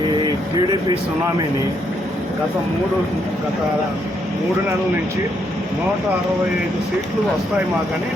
ఈ టీడీపీ సునామీని గత మూడు గత మూడు నెలల నుంచి నూట అరవై ఐదు సీట్లు వస్తాయి మాకని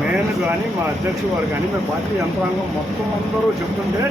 నేను కానీ మా అధ్యక్షుడు వారు కానీ మేము పార్టీ యంత్రాంగం మొత్తం అందరూ చెప్తుంటే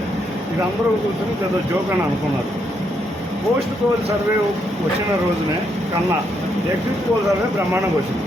ఇది అందరూ కూర్చొని పెద్ద జోక్ అని అనుకున్నారు. పోస్ట్ పోల్ సర్వే వచ్చిన రోజునే కన్నా ఎగ్జిట్ పోల్ సర్వే బ్రహ్మాండంగా వచ్చింది.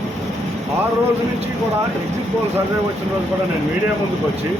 ఆ రోజు నుంచి కూడా ఎగ్జిట్ పోల్ సర్వే వచ్చిన రోజు కూడా నేను మీడియా ముందుకు వచ్చి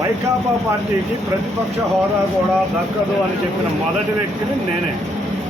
వైకాపా పార్టీకి ప్రతిపక్ష హోదా కూడా దక్కదు అని చెప్పిన మొదటి వ్యక్తిని నేనే.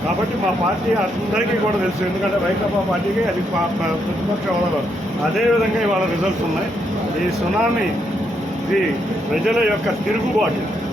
కాబట్టి మా పార్టీ అందరికీ కూడా తెలుసు. ఎందుకంటే వైకాపా పార్టీకి అది పా- ప్రతిపక్ష హోదా అదేవిధంగా ఇవాళ రిజల్ట్స్ ఉన్నాయి. ఈ సునామీ ఇది ప్రజల యొక్క తిరుగుబాటు.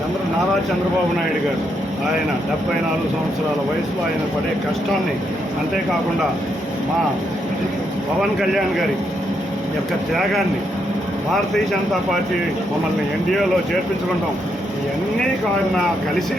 చంద్ర నారా చంద్రబాబు నాయుడు గారు ఆయన డెబ్బై నాలుగు సంవత్సరాల వయసులో ఆయన పడే కష్టాన్ని అంతేకాకుండా మా పవన్ కళ్యాణ్ గారి యొక్క త్యాగాన్ని భారతీయ జనతా పార్టీ మమ్మల్ని ఎన్డీఏలో చేర్పించుకుంటాం. ఇవన్నీ కాకుండా కలిసి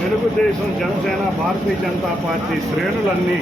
తెలుగుదేశం జనసేన భారతీయ జనతా పార్టీ శ్రేణులన్నీ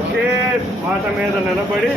ఒకే మాట మీద నిలబడి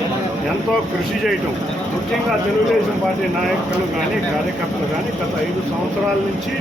ఎంతో కృషి చేయటం. ముఖ్యంగా తెలుగుదేశం పార్టీ నాయకులు కానీ కార్యకర్తలు కానీ గత ఐదు సంవత్సరాల నుంచి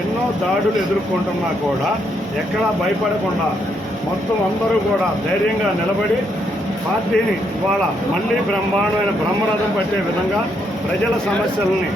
ఎన్నో దాడులు ఎదుర్కొంటున్నా కూడా ఎక్కడా భయపడకుండా మొత్తం అందరూ కూడా ధైర్యంగా నిలబడి పార్టీని ఇవాళ మళ్ళీ బ్రహ్మాండమైన బ్రహ్మరథం పట్టే విధంగా ప్రజల సమస్యలని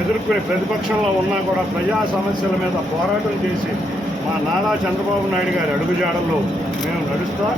ఎదుర్కొనే ప్రతిపక్షంలో ఉన్నా కూడా ప్రజా సమస్యల మీద పోరాటం చేసి మా నానా చంద్రబాబు నాయుడు గారి అడుగుజాడల్లో మేము నడుస్తా.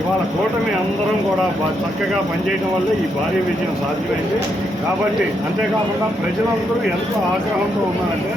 ఇవాళ కూటమి అందరం కూడా చక్కగా పనిచేయడం వల్లే ఈ భారీ విజయం సాధ్యమైంది. కాబట్టి అంతేకాకుండా ప్రజలందరూ ఎంతో ఆగ్రహంతో ఉన్నారంటే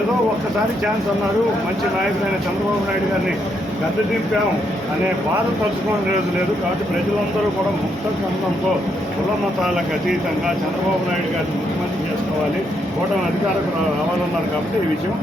ఏదో ఒక్కసారి ఛాన్స్ అన్నారు. మంచి నాయకుడైన చంద్రబాబు నాయుడు గారిని గద్దె దింపాము అనే బాధ తలుచుకోని రోజు లేదు. కాబట్టి ప్రజలందరూ కూడా ముక్త కందంతో కుల మతాలకు అతీతంగా చంద్రబాబు నాయుడు గారిని ముఖ్యమంత్రి చేసుకోవాలి. కూటమి అధికారకు రావాలన్నారు కాబట్టి ఈ విజయం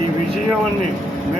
ఈ విజయాన్ని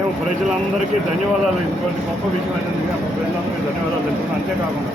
మేము ప్రజలందరికీ ధన్యవాదాలు. ఇటువంటి గొప్ప విజయం అయినందుకు ప్రజలందరికీ ధన్యవాదాలు తెలుపుతున్నాం అంతేకాకుండా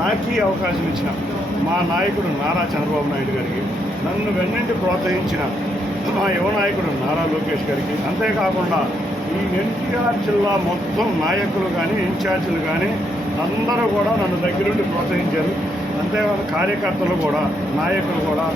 నాకు ఈ అవకాశం ఇచ్చిన మా నాయకుడు నారా చంద్రబాబు నాయుడు గారికి నన్ను వెన్నింటి ప్రోత్సహించిన మా యువ నాయకుడు నారా లోకేష్ గారికి అంతేకాకుండా ఈ ఎన్టీఆర్ జిల్లా మొత్తం నాయకులు కానీ ఇన్ఛార్జీలు కానీ అందరూ కూడా నన్ను దగ్గరుండి ప్రోత్సహించారు. అంతేకాదు కార్యకర్తలు కూడా నాయకులు కూడా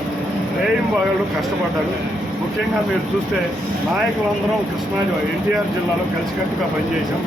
రేయం బాగాలు కష్టపడ్డారు ముఖ్యంగా మీరు చూస్తే నాయకులందరం కృష్ణా ఎన్టీఆర్ జిల్లాలో కలిసికట్టుగా పనిచేశాం.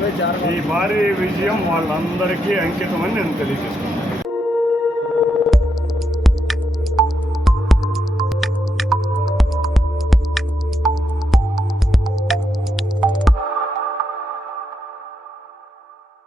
ఈ భారీ విజయం వాళ్ళందరికీ అంకితమని నేను తెలియజేస్తున్నాను.